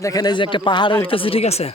দেখেন এই যে একটা পাহাড়ে উঠতেছি ঠিক আছে?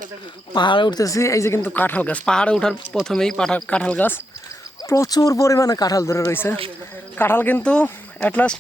পাহাড়ে উঠতেছি এই যে কিন্তু কাঁঠাল গাছ। পাহাড়ে ওঠার প্রথমেই কাঁঠাল গাছ। প্রচুর পরিমাণে কাঁঠাল ধরে রয়েছে। কাঁঠাল কিন্তু অ্যাটলাস্ট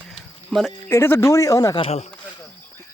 মানে এটা তো ডুরি ও না কাঁঠাল।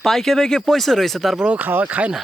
পাইকে পাইকে পয়সা রয়েছে তারপরেও খাওয়া খায় না।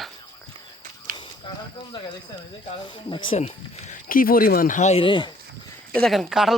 দেখছেন? কি পরিমাণ হাই রে। এ দেখেন কাঁঠাল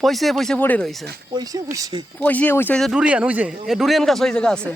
পয়সে পয়সে পড়ে রয়েছে। পয়সা পয়সা পয়সে ওই যে ডুরিয়ান ওই যে এ ডুরিয়ান গাছ ওই জায়গা আছে।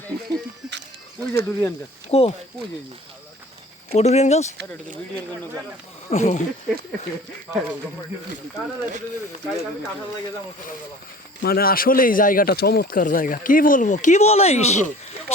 ওই যে ডুরিয়ান গাছ। কো? কো ডুরিয়ান গাছ? আরে এটা তো ভিডিওর জন্য গান মানে আসলে এই জায়গাটা চমৎকার জায়গা। কি বলব? কি বলিস?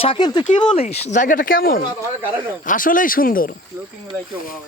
শাকিল তুই কি বলিস? জায়গাটা কেমন? আসলেই সুন্দর। ও ওয়াও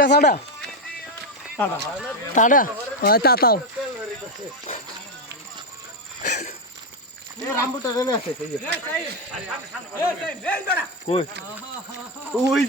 গাছ আডা তাডা হয় তা তাও। রামবুটা রেলে আছে কই? ওই।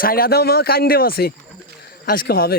সাইডা দাও মা কান্দে বসে আজকে হবে।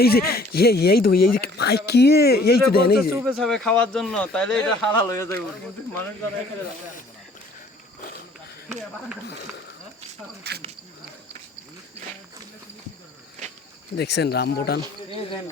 এই যে এই এই দো এই যে ভাই কি এই তো দেন এই চুপে চাপে খাওয়ার জন্য তাইলে এটা হালাল হয়ে যাবে মানুষ যারা এখানে। দেখছেন রামবুটান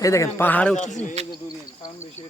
এই দেখেন পাহাড়ে উঠতেছি এই যে ডুরিয়ান সাউন্ড বেশি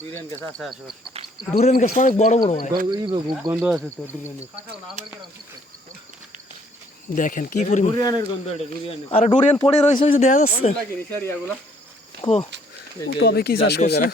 ডুরিয়ান গাছ ডুরেন গাছ অনেক বড় বড় গন্ধ আছে তো দেখেন কি পরিমাণ। আর ডুরিয়ান পড়ে রয়েছে ওই যে দেখা যাচ্ছে। কো তবে কি চাষ করছে?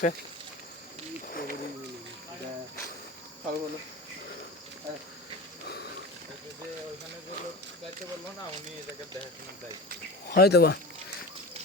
হয়তো বা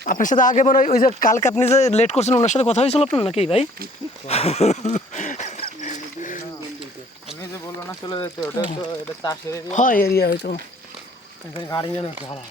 আপনার সাথে আগে মনে হয় ওই যে কালকে আপনি যে লেট করছেন ওনার সাথে কথা হয়েছিল আপনার নাকি ভাই। হয় এরিয়া হয়তো। গাড়ি যেন একটু ভালো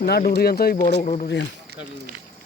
না ডুরিয়ান তো বড় বড় ডুরিয়ান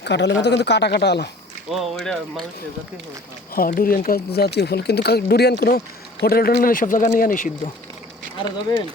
কাঁঠালের মতো কিন্তু কাটা কাটা আলো হ্যাঁ ডুরিয়ান কা- জাতীয় ফল। কিন্তু ডুরিয়ান কোনো হোটেল টোটেল সব জায়গা নিয়ে নিষিদ্ধ আর যাবেন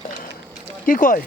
কি কয়?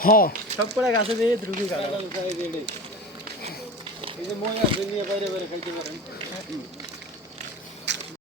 হ্যাঁ। সব গাছে দিয়ে এই যে মই আছে নিয়ে বাইরে বাইরে খাইতে পারেন